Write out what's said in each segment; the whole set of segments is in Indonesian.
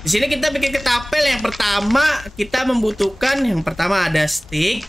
Di sini kita bikin ketapel yang pertama kita membutuhkan yang pertama ada stick,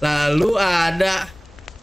lalu ada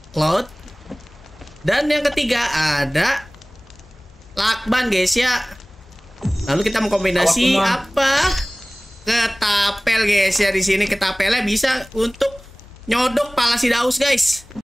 cloud, dan yang ketiga ada lakban guys ya. Lalu kita mengkombinasi apa? Ketapel guys ya di sini ketapelnya bisa untuk nyodok pala si Daus guys.